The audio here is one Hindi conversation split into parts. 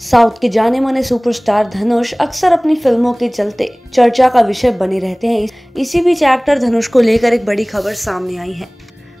साउथ के जाने माने सुपरस्टार धनुष अक्सर अपनी फ़िल्मों के चलते चर्चा का विषय बने रहते हैं। इसी बीच एक्टर धनुष को लेकर एक बड़ी खबर सामने आई है।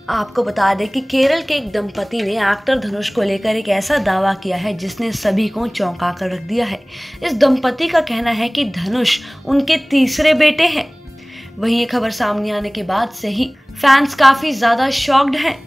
आपको बता दें कि केरल के एक दंपति ने एक्टर धनुष को लेकर एक ऐसा दावा किया है जिसने सभी को चौंका कर रख दिया है। इस दंपति का कहना है कि धनुष उनके तीसरे बेटे हैं। वहीं ये खबर सामने आने के बाद से ही फैंस काफ़ी ज़्यादा शॉक्ड हैं।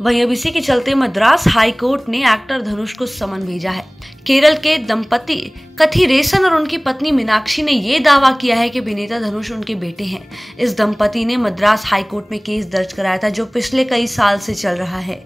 वहीं अब इसी के चलते मद्रास हाई कोर्ट ने एक्टर धनुष को समन भेजा है। केरल के दंपति कथी रेसन और उनकी पत्नी मीनाक्षी ने यह दावा किया है कि अभिनेता धनुष उनके बेटे हैं। इस दंपति ने मद्रास हाईकोर्ट में केस दर्ज कराया था, जो पिछले कई साल से चल रहा है।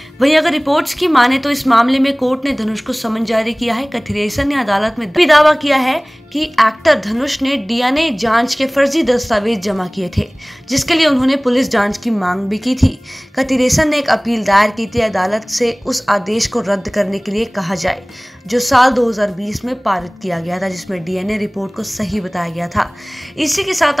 वहीं अगर रिपोर्ट्स की माने तो इस मामले में कोर्ट ने धनुष को समन जारी किया है। कथिरेसन ने अदालत में भी दावा किया है कि एक्टर धनुष ने डीएनए जाँच के फर्जी दस्तावेज़ जमा किए थे, जिसके लिए उन्होंने पुलिस जाँच की मांग भी की थी। कतिरेसन ने एक अपील दायर की थी, अदालत से उस आदेश को रद्द करने के लिए कहा जाए, जो साल 2020 में पारित किया गया था, जिसमें डीएनए रिपोर्ट को सही बताया गया था। इसी के साथ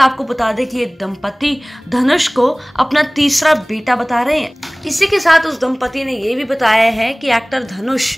आपको बता दें कि ये दंपति धनुष को अपना तीसरा बेटा बता रहे हैं। इसी के साथ उस दंपति ने ये भी बताया है कि एक्टर धनुष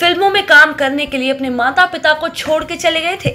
फ़िल्मों में काम करने के लिए अपने माता पिता को छोड़ के चले गए थे।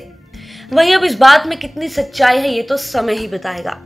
वहीं अब इस बात में कितनी सच्चाई है, ये तो समय ही बताएगा।